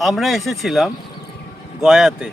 আমরা এসেছিলাম গয়াতে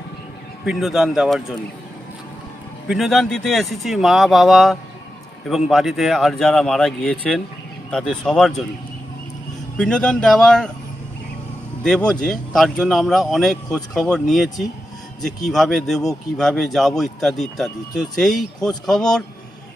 পিণ্ডদান দেওয়ার জন্য। পিণ্ডদান দিতে এসেছি মা, বাবা এবং বাড়িতে আর যারা মারা গিয়েছেন তাদের সবার জন্য। পিণ্ডদান দেওয়ার দেব যে, তার জন্য আমরা অনেক খোঁজ খবর নিয়েছি যে কীভাবে দেব, কীভাবে যাব ইত্যাদি ইত্যাদি। তো সেই খোঁজ খবর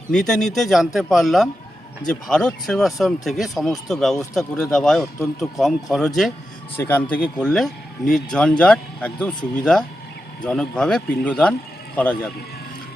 নিতে নিতে জানতে পারলাম যে ভারত সেবাশ্রম থেকে সমস্ত ব্যবস্থা করে দেওয়া হয় অত্যন্ত কম খরচে। সেখান থেকে করলে নির্ঝঞ্ঝাট একদম সুবিধাজনকভাবে পিণ্ডদান করা যাবে।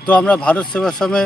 তো আমরা ভারত সেবাশ্রমে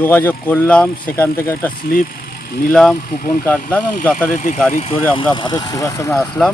যোগাযোগ করলাম, সেখান থেকে একটা স্লিপ নিলাম, কুপন কাটলাম এবং যথারীতি গাড়ি চড়ে আমরা ভারত সেবাশ্রমে আসলাম।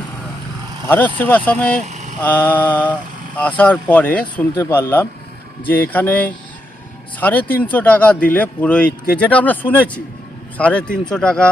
ভারত সেবাশ্রমে আসার পরে শুনতে পারলাম যে এখানে সাড়ে তিনশো টাকা দিলে পুরোহিতকে, যেটা আমরা শুনেছি, সাড়ে তিনশো টাকা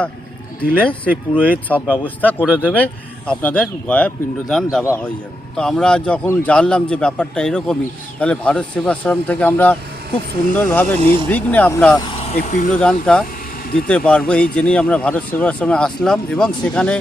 দিলে সেই পুরোহিত সব ব্যবস্থা করে দেবে, আপনাদের গয়া পিণ্ডদান দেওয়া হয়ে যাবে। তো আমরা যখন জানলাম যে ব্যাপারটা এরকমই, তাহলে ভারত সেবাশ্রম থেকে আমরা খুব সুন্দরভাবে নির্বিঘ্নে আমরা এই পিণ্ডদানটা দিতে পারব। এই জন্যই আমরা ভারত সেবাশ্রমে আসলাম এবং সেখানে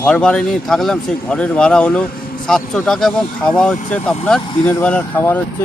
ঘর ভাড়া নিয়ে থাকলাম। সেই ঘরের ভাড়া হলো সাতশো টাকা এবং খাওয়া হচ্ছে আপনার দিনের বেলার খাবার হচ্ছে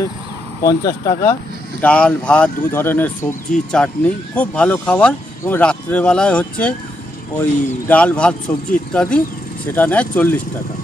পঞ্চাশ টাকা। ডাল, ভাত, দু ধরনের সবজি, চাটনি, খুব ভালো খাবার এবং রাত্রেবেলায় হচ্ছে ওই ডাল, ভাত, সবজি ইত্যাদি, সেটা নেয় চল্লিশ টাকা।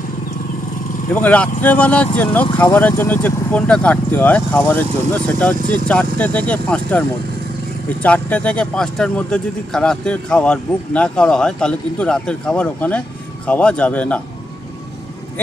এবং রাত্রেবেলার জন্য, খাবারের জন্য যে কুপনটা কাটতে হয় খাবারের জন্য, সেটা হচ্ছে চারটে থেকে পাঁচটার মধ্যে। এই চারটে থেকে পাঁচটার মধ্যে যদি রাতের খাবার বুক না করা হয়, তাহলে কিন্তু রাতের খাবার ওখানে খাওয়া যাবে না।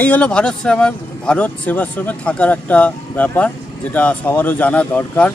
এই হলো ভারত সেবা ভারত সেবাশ্রমে থাকার একটা ব্যাপার, যেটা সবারও জানা দরকার।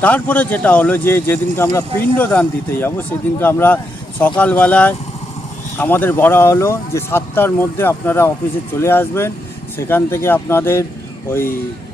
তারপরে যেটা হলো যে, যেদিনকে আমরা পিণ্ডদান দিতে যাব, সেদিনকে আমরা সকালবেলায় আমাদের বলা হলো যে সাতটার মধ্যে আপনারা অফিসে চলে আসবেন। সেখান থেকে আপনাদের ওই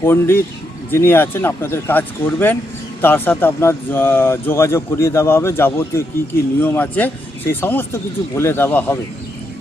পণ্ডিত যিনি আছেন, আপনাদের কাজ করবেন। তার সাথে আপনার যোগাযোগ করিয়ে দেওয়া হবে, যাবতীয় কী কী নিয়ম আছে, সেই সমস্ত কিছু বলে দেওয়া হবে।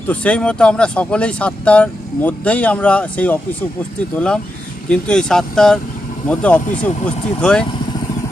তো সেই মতো আমরা সকলেই সাতটার মধ্যেই আমরা সেই অফিসে উপস্থিত হলাম। কিন্তু এই সাতটার মধ্যে অফিসে উপস্থিত হয়ে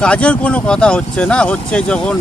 কাজের কোনো কথা হচ্ছে না। হচ্ছে যখন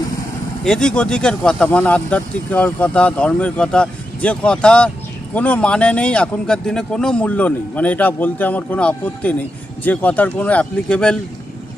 এদিক ওদিকের কথা মানে আধ্যাত্মিকর কথা, ধর্মের কথা, যে কথা কোনো মানে নেই, এখনকার দিনে কোনো মূল্য নেই। মানে এটা বলতে আমার কোনো আপত্তি নেই। যে কথার কোনো অ্যাপ্লিকেবেল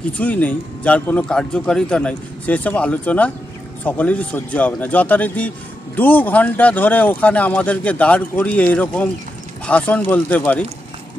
কিছুই নেই, যার কোনো কার্যকারিতা নেই, সেসব আলোচনা সকলেরই সহ্য হবে না। যথারীতি দু ঘণ্টা ধরে ওখানে আমাদেরকে দাঁড় করিয়ে এরকম ভাষণ বলতে পারি,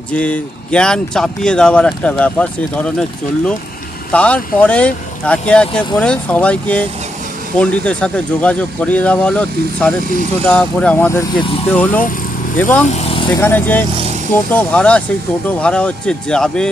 যে জ্ঞান চাপিয়ে দেওয়ার একটা ব্যাপার সে ধরনের চলল। তারপরে একে একে করে সবাইকে পণ্ডিতের সাথে যোগাযোগ করিয়ে দেওয়া হলো। তিন সাড়ে তিনশো টাকা করে আমাদেরকে দিতে হলো এবং সেখানে যে টোটো ভাড়া, সেই টোটো ভাড়া হচ্ছে যাবে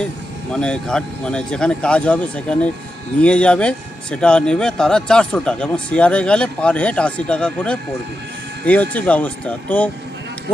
মানে ঘাট মানে যেখানে কাজ হবে সেখানে নিয়ে যাবে, সেটা নেবে তারা চারশো টাকা এবং শেয়ারে গেলে পার হেড আশি টাকা করে পড়বে। এই হচ্ছে ব্যবস্থা। তো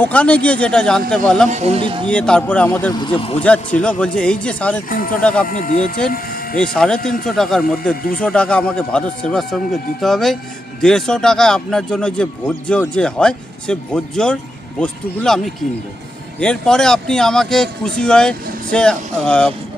ওখানে গিয়ে যেটা জানতে পারলাম, পণ্ডিত গিয়ে তারপরে আমাদের যে বোঝাচ্ছিল, বলছে এই যে সাড়ে তিনশো টাকা আপনি দিয়েছেন এই সাড়ে তিনশো টাকার মধ্যে দুশো টাকা আমাকে ভারত সেবাশ্রমকে দিতে হবে। দেড়শো টাকায় আপনার জন্য যে ভোজ্য যে হয়, সে ভোজ্যর বস্তুগুলো আমি কিনবো। এরপরে আপনি আমাকে খুশি হয়ে সে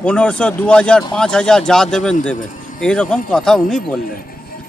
পনেরোশো দু হাজার পাঁচ হাজার যা দেবেন দেবেন। এইরকম কথা উনি বললেন।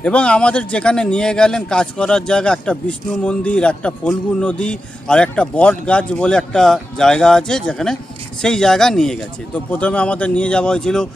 এবং আমাদের যেখানে নিয়ে গেলেন, কাজ করার জায়গা, একটা বিষ্ণু মন্দির, একটা ফল্গু নদী আর একটা বট গাছ বলে একটা জায়গা আছে যেখানে সেই জায়গা নিয়ে গেছে। তো প্রথমে আমাদের নিয়ে যাওয়া হয়েছিল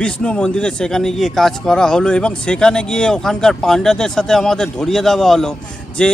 বিষ্ণু মন্দিরে সেখানে গিয়ে কাজ করা হলো এবং সেখানে গিয়ে ওখানকার পাণ্ডাদের সাথে আমাদের ধরিয়ে দেওয়া হলো যে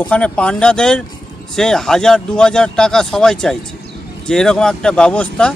ওখানে পাণ্ডাদের সে হাজার, দু হাজার টাকা সবাই চাইছে। যে এরকম একটা ব্যবস্থা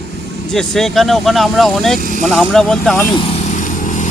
যে সেখানে ওখানে আমরা অনেক মানে আমরা বলতে আমি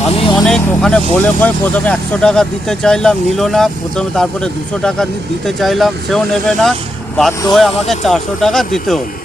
আমি অনেক ওখানে বলে কয়ে প্রথমে একশো টাকা দিতে চাইলাম, নিল না, প্রথমে তারপরে দুশো টাকা দিতে চাইলাম, সেও নেবে না, বাধ্য হয়ে আমাকে চারশো টাকা দিতে হলো।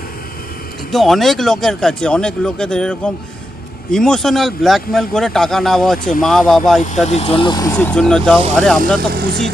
কিন্তু অনেক লোকের কাছে, অনেক লোকেদের এরকম ইমোশনাল ব্ল্যাকমেল করে টাকা নেওয়া হচ্ছে, মা বাবা ইত্যাদির জন্য, খুশির জন্য দাও। আরে আমরা তো খুশি।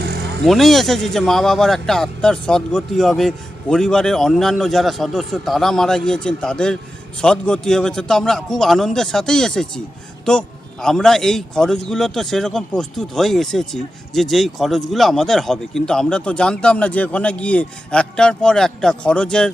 মনেই এসেছি যে মা বাবার একটা আত্মার সদ্গতি হবে, পরিবারের অন্যান্য যারা সদস্য তারা মারা গিয়েছেন, তাদের সদ্গতি হবে। তো আমরা খুব আনন্দের সাথেই এসেছি। তো আমরা এই খরচগুলো তো সেরকম প্রস্তুত হয়ে এসেছি যে যেই খরচগুলো আমাদের হবে। কিন্তু আমরা তো জানতাম না যে ওখানে গিয়ে একটার পর একটা খরচের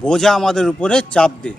বোঝা আমাদের উপরে চাপবে।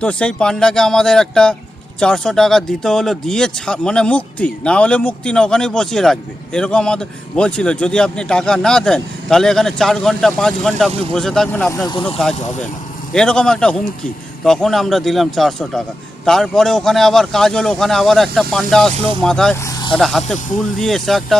তো সেই পান্ডাকে আমাদের একটা চারশো টাকা দিতে হলো, দিয়ে মানে মুক্তি, না হলে মুক্তি না, ওখানেই বসিয়ে রাখবে। এরকম আমাদের বলছিল, যদি আপনি টাকা না দেন, তাহলে এখানে চার ঘণ্টা, পাঁচ ঘণ্টা আপনি বসে থাকবেন, আপনার কোনো কাজ হবে না। এরকম একটা হুমকি, তখন আমরা দিলাম চারশো টাকা। তারপরে ওখানে আবার কাজ হলো, ওখানে আবার একটা পান্ডা আসলো, মাথায় একটা হাতে ফুল দিয়ে সে একটা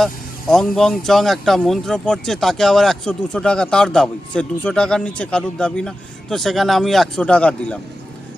অং বং চং একটা মন্ত্র পড়ছে, তাকে আবার একশো, দুশো টাকা তার দাবি। সে দুশো টাকার নিচে কারুর দাবি না, তো সেখানে আমি একশো টাকা দিলাম।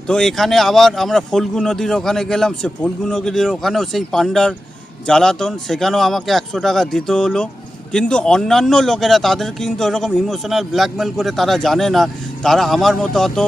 তো এখানে আবার আমরা ফল্গু নদীর ওখানে গেলাম, সে ফল্গু নদীর ওখানেও সেই পান্ডার জ্বালাতন, সেখানেও আমাকে একশো টাকা দিতে হলো। কিন্তু অন্যান্য লোকেরা তাদের কিন্তু এরকম ইমোশনাল ব্ল্যাকমেল করে তারা জানে না। তারা আমার মতো অত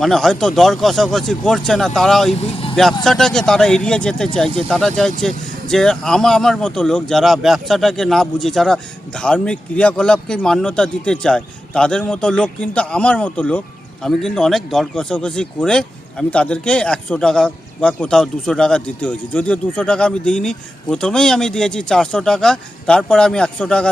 মানে হয়তো দর কষাকষি করছে না। তারা ওই ব্যবসাটাকে তারা এড়িয়ে যেতে চাইছে। তারা চাইছে যে আমার আমার মতো লোক যারা ব্যবসাটাকে না বুঝে, যারা ধার্মিক ক্রিয়াকলাপকে মান্যতা দিতে চায়, তাদের মতো লোক কিন্তু আমার মতো লোক আমি কিন্তু অনেক দর কষাকষি করে আমি তাদেরকে একশো টাকা বা কোথাও দুশো টাকা দিতে হয়েছে। যদিও দুশো টাকা আমি দিইনি, প্রথমেই আমি দিয়েছি চারশো টাকা, তারপর আমি একশো টাকা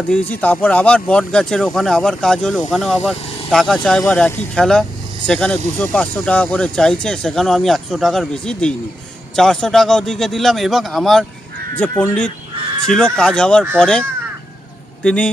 দিয়েছি, তারপর আবার বট গাছের ওখানে আবার কাজ হলো, ওখানেও আবার টাকা চাইবার একই খেলা, সেখানে দুশো পাঁচশো টাকা করে চাইছে, সেখানেও আমি একশো টাকার বেশি দিইনি। চারশো টাকা ওদিকে দিলাম এবং আমার যে পণ্ডিত ছিল কাজ হওয়ার পরে, তিনি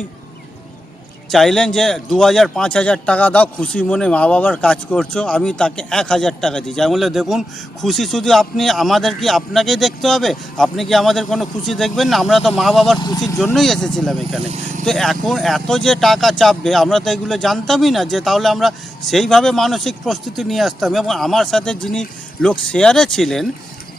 চাইলেন যে দু হাজার, পাঁচ হাজার টাকা দাও, খুশি মনে মা বাবার কাজ করছ, আমি তাকে এক হাজার টাকা দিই। আমি বলে দেখুন, খুশি শুধু আপনি, আমাদের কি আপনাকেই দেখতে হবে? আপনি কি আমাদের কোনো খুশি দেখবেন না? আমরা তো মা বাবার খুশির জন্যই এসেছিলাম এখানে। তো এখন এত যে টাকা চাপবে, আমরা তো এগুলো জানতামই না যে তাহলে আমরা সেইভাবে মানসিক প্রস্তুতি নিয়ে আসতাম। এবং আমার সাথে যিনি লোক শেয়ারে ছিলেন,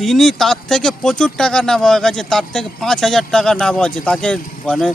তিনি তার থেকে প্রচুর টাকা নেওয়া গেছে, তার থেকে পাঁচ হাজার টাকা নেওয়া হয়েছে তাকে মানে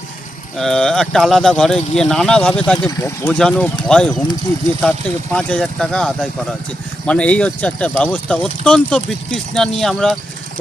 একটা আলাদা ঘরে গিয়ে নানাভাবে তাকে বোঝানো, ভয়, হুমকি দিয়ে তার থেকে পাঁচ হাজার টাকা আদায় করা হচ্ছে মানে এই হচ্ছে একটা ব্যবস্থা। অত্যন্ত বিতৃষ্ণা নিয়ে আমরা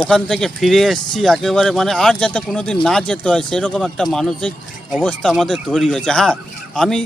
ওখান থেকে ফিরে এসেছি। একেবারে মানে আর যাতে কোনো দিন না যেতে হয়, সেরকম একটা মানসিক অবস্থা আমাদের তৈরি হয়েছে। হ্যাঁ আমি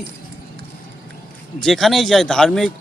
যেখানেই যাই ধার্মিক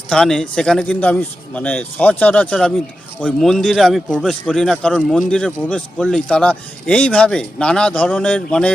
স্থানে, সেখানে কিন্তু আমি মানে সচরাচর আমি ওই মন্দিরে আমি প্রবেশ করি না, কারণ মন্দিরে প্রবেশ করলেই তারা এইভাবে নানা ধরনের মানে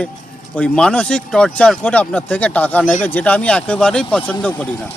ওই মানসিক টর্চার করে আপনার থেকে টাকা নেবে, যেটা আমি একেবারেই পছন্দ করি না।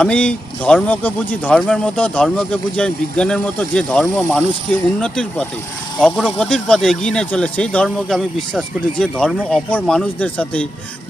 আমি ধর্মকে বুঝি, ধর্মের মতো, ধর্মকে বুঝি, আমি বিজ্ঞানের মতো, যে ধর্ম মানুষকে উন্নতির পথে, অগ্রগতির পথে এগিয়ে নিয়ে চলে, সেই ধর্মকে আমি বিশ্বাস করি যে ধর্ম অপর মানুষদের সাথে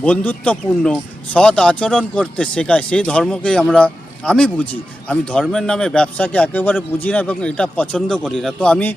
বন্ধুত্বপূর্ণ, সৎ আচরণ করতে শেখায়, সেই ধর্মকেই আমরা আমি বুঝি। আমি ধর্মের নামে ব্যবসাকে একেবারে বুঝি না এবং এটা পছন্দ করি না। তো আমি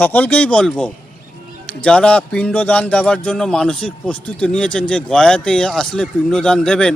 সকলকেই বলব, যারা পিণ্ডদান দেওয়ার জন্য মানসিক প্রস্তুতি নিয়েছেন যে গয়াতে আসলে পিণ্ডদান দেবেন,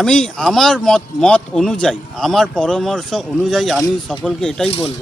আমি আমার মত মত অনুযায়ী, আমার পরামর্শ অনুযায়ী আমি সকলকে এটাই বলব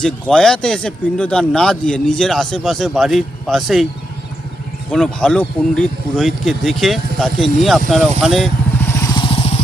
যে গয়াতে এসে পিণ্ডদান না দিয়ে নিজের আশেপাশে বাড়ির পাশেই কোনো ভালো পণ্ডিত পুরোহিতকে দেখে তাকে নিয়ে আপনারা ওখানে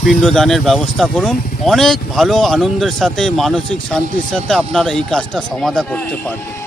পিণ্ডদানের ব্যবস্থা করুন। অনেক ভালো আনন্দের সাথে, মানসিক শান্তির সাথে আপনারা এই কাজটা সমাধা করতে পারবেন।